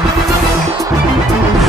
Música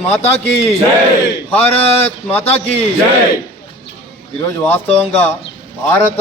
మాతా కీ భారత్ మాతా కీ ఈరోజు వాస్తవంగా భారత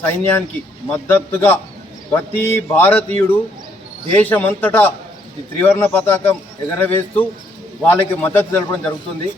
సైన్యానికి మద్దతుగా ప్రతి భారతీయుడు దేశమంతటా ఈ త్రివర్ణ పతాకం ఎగరవేస్తూ వాళ్ళకి మద్దతు తెలపడం జరుగుతుంది.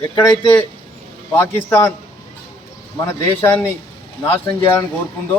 ఎక్కడైతే పాకిస్తాన్ మన దేశాన్ని నాశనం చేయాలని కోరుకుందో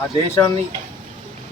ఆ దేశాన్ని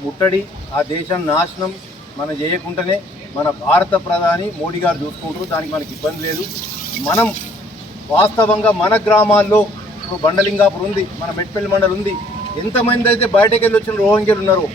ముట్టడి ఆ దేశాన్ని నాశనం మనం చేయకుండానే మన భారత ప్రధాని మోడీ గారు చూసుకుంటారు దానికి మనకి ఇబ్బంది లేదు. మనం వాస్తవంగా మన గ్రామాల్లో ఇప్పుడు బండలింగాపూర్ ఉంది మన మెట్పల్లి మండలి ఉంది. ఎంతమంది అయితే బయటకు వెళ్ళి వచ్చిన రోహింగ్యలు ఉన్నారో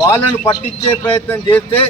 వాళ్ళను పట్టించే ప్రయత్నం చేస్తే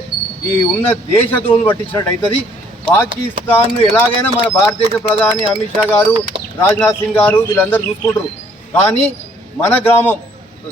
ఈ ఉన్న దేశ పట్టించినట్టు అవుతుంది. పాకిస్తాన్ను ఎలాగైనా మన భారతదేశ ప్రధాని అమిత్ షా గారు రాజ్నాథ్ సింగ్ గారు వీళ్ళందరూ చూసుకుంటారు. కానీ మన గ్రామం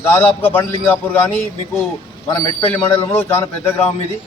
దాదాపుగా బండ్లింగాపూర్ కానీ మీకు మన మెట్పల్లి మండలంలో చాలా పెద్ద గ్రామం ఇది.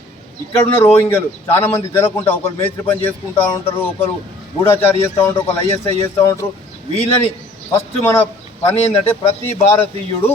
ఇక్కడున్న రోహింగ్యలు చాలా మంది తెలకుంటా ఒకరు మేస్త్రి పని చేసుకుంటా ఉంటారు ఒకరు గూఢాచారి చేస్తూ ఉంటారు ఒకరు ఐఎస్ఐ చేస్తూ ఉంటారు. వీళ్ళని ఫస్ట్ మన పని ఏంటంటే ప్రతి భారతీయుడు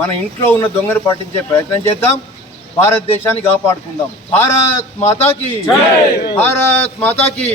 మన ఇంట్లో ఉన్న దొంగను పట్టించే ప్రయత్నం చేద్దాం భారతదేశాన్ని కాపాడుకుందాం. భారత్ మాతాకి భారత్ మాతాకి